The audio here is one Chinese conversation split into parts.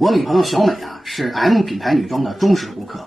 我女朋友小美啊，是 M 品牌女装的忠实顾客。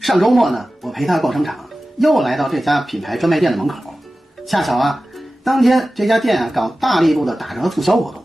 上周末呢，我陪她逛商场，又来到这家品牌专卖店的门口。恰巧啊，当天这家店啊搞大力度的打折促销活动，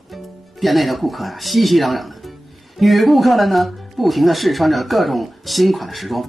店内的顾客呀熙熙攘攘的，女顾客们呢不停的试穿着各种新款的时装，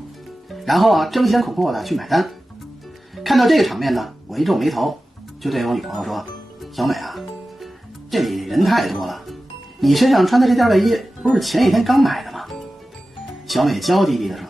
然后啊争先恐后的去买单。看到这个场面呢，我一皱眉头，就对我女朋友说：“小美啊，这里人太多了。”你身上穿的这件卫衣不是前几天刚买的吗？小美娇滴滴地说：“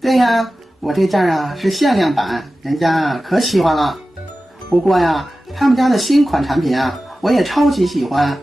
对呀，我这件啊是限量版，人家可喜欢了。不过呀，他们家的新款产品啊，我也超级喜欢。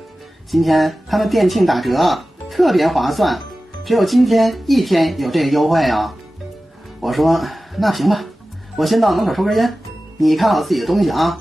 今天他们店庆打折，特别划算，只有今天一天有这个优惠啊。”我说：“那行吧，我先到门口抽根烟，你看好自己的东西啊。”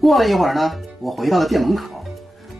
过了一会儿呢，我回到了店门口。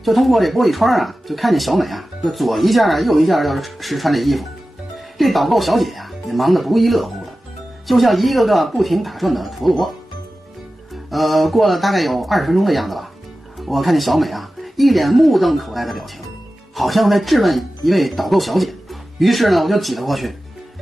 就通过这玻璃窗啊，就看见小美啊，就左一件，右一件要是试穿这衣服。这导购小姐呀，也忙得不亦乐乎的，就像一个个不停打转的陀螺。呃，过了大概有二十分钟的样子吧，我看见小美啊，一脸目瞪口呆的表情，好像在质问一位导购小姐。于是呢，我就挤了过去，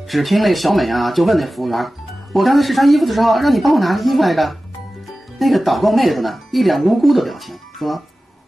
只听那小美啊，就问那服务员：“我刚才试穿衣服的时候，让你帮我拿个衣服来着？”那个导购妹子呢，一脸无辜的表情说。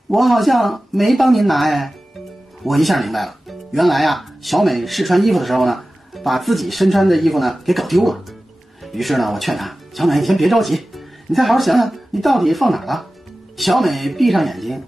我好像没帮您拿哎，我一下明白了，原来啊，小美试穿衣服的时候呢，把自己身穿的衣服呢给搞丢了。于是呢，我劝她，小美，你先别着急，你再好好想想，你到底放哪儿了？小美闭上眼睛，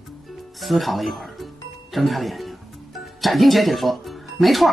思考了一会儿，睁开了眼睛，斩钉截铁说：“没错，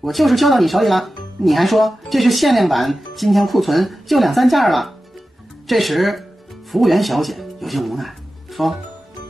我就是交到你手里了。你还说这是限量版，今天库存就两三件了。”这时，服务员小姐有些无奈说：“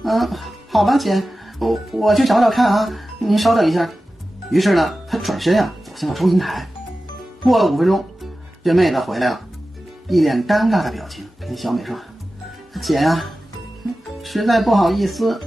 嗯。”好吧，姐，我我去找找看啊，您稍等一下。于是呢，他转身呀走向了收银台。过了五分钟，这妹子回来了，一脸尴尬的表情，跟小美说：“姐呀，实在不好意思，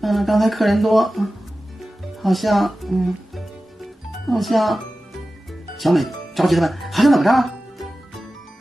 嗯，刚才客人多，好像，嗯，好像。”小美着急的问：“好像怎么着？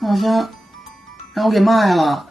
好像让我给卖了。”